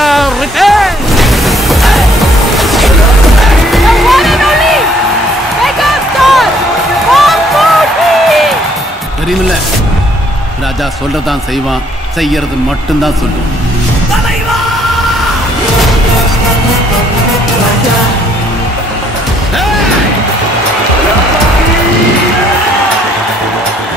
தெரியும்ல Return! The one ராஜா சொல்றதான் செய்வான் செய்யறது மட்டும்தான் சொல்லுவான்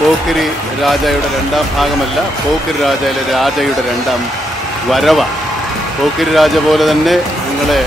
പോക്കിരി രാജയുടെ രണ്ടാം ഭാഗമല്ല പോക്കിരി രാജയിലെ രാജയുടെ രണ്ടാം വരവ. പോക്കിരി രാജ പോലെ തന്നെ നിങ്ങളെ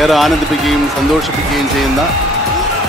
ഏറെ ആനന്ദിപ്പിക്കുകയും സന്തോഷിപ്പിക്കുകയും ചെയ്യുന്ന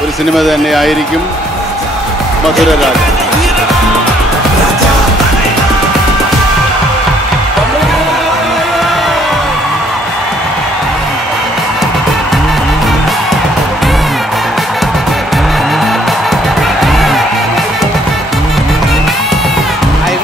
ഒരു സിനിമ തന്നെയായിരിക്കും മധുര രാജ.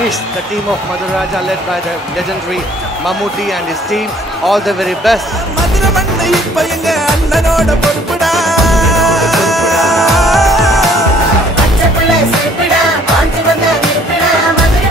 Wish the team of Madhuraja led by the legendary Mamuti and his team. All the very best.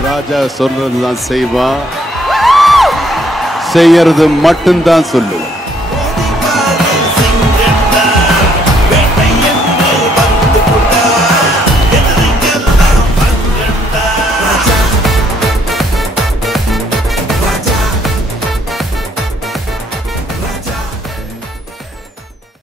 ராஜா சொல்றது தான் செய்வான் செய்யறது மட்டும்தான் சொல்லுவோம்